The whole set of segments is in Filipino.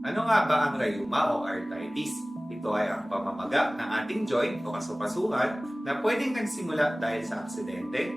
Ano nga ba ang rayuma o arthritis? Ito ay ang pamamaga ng ating joint o kasukasuhan na pwedeng nagsimula dahil sa aksidente,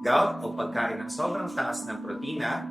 gout o pagkain ng sobrang taas ng protina,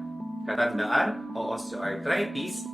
katandaan o osteoarthritis,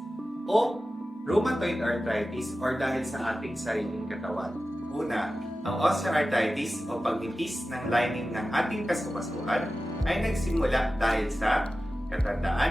o rheumatoid arthritis or dahil sa ating sariling katawan. Una, ang osteoarthritis o pagnipis ng lining ng ating kasukasuhan ay nagsimula dahil sa katandaan,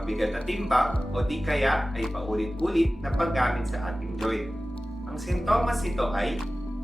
mabigat na timbang o di kaya ay paulit-ulit na paggamit sa ating joint. Ang sintomas nito ay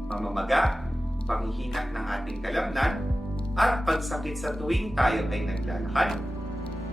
mamamaga, panghihina ng ating kalamnan, at pagsakit sa tuwing tayo ay naglalakad,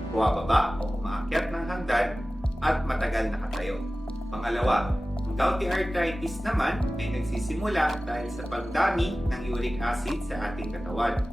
bumababa o umaakyat ng hagdan, at matagal na katayo. Pangalawa, ang gouty arthritis naman ay nagsisimula dahil sa pagdami ng uric acid sa ating katawan.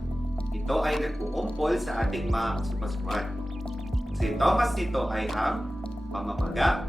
Ito ay nagkukumpol sa ating mga kasukasuhan. Ang sintomas nito ay ang pamamaga,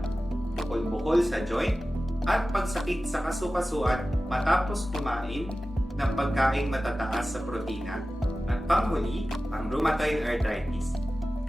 bukol-bukol sa joint, at pagsakit sa kasukasuan matapos kumain ng pagkain matataas sa protina. At panghuli, ang rheumatoid arthritis.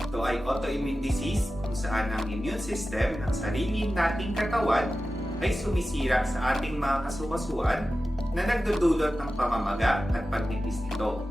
Ito ay autoimmune disease kung saan ang immune system ng sarili nating katawan ay sumisira sa ating mga kasukasuan na nagdudulot ng pamamaga at pagnipis nito.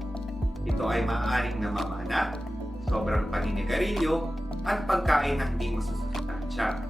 Ito ay maaaring namamana, sobrang paninigarilyo, at pagkain ng di masusustansya.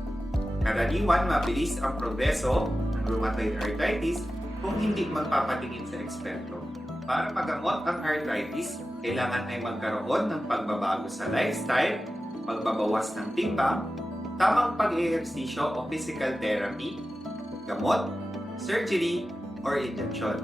Karaniwan mabilis ang progreso ng rheumatoid arthritis kung hindi magpapatingin sa eksperto. Para magamot ang arthritis, kailangan ay magkaroon ng pagbabago sa lifestyle, pagbabawas ng timbang, tamang pag-ehersisyo o physical therapy, gamot, surgery, or injection.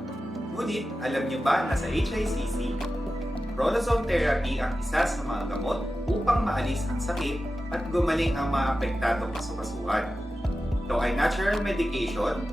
Ngunit, alam niyo ba na sa HICC, Prolozone therapy ang isa sa mga gamot upang maalis ang sakit at gumaling ang mga apektadong kasukasuan. Ito ay natural medication,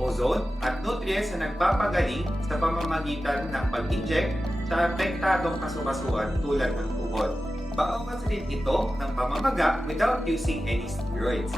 ozone at nutrients na nagpapagaling sa pamamagitan ng pag-inject sa apektadong kasukasuan tulad ng tuhod. Bawas rin ito ng pamamaga without using any steroids.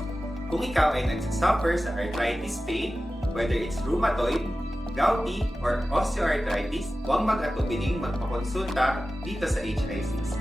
Kung ikaw ay nagsasuffer sa arthritis pain, whether it's rheumatoid, gouty, or osteoarthritis, huwag mag-atubiling magpakonsulta dito sa HICC.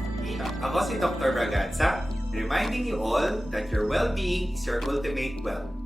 Ako si Dr. Braganza, reminding you all that your well-being is your ultimate wealth.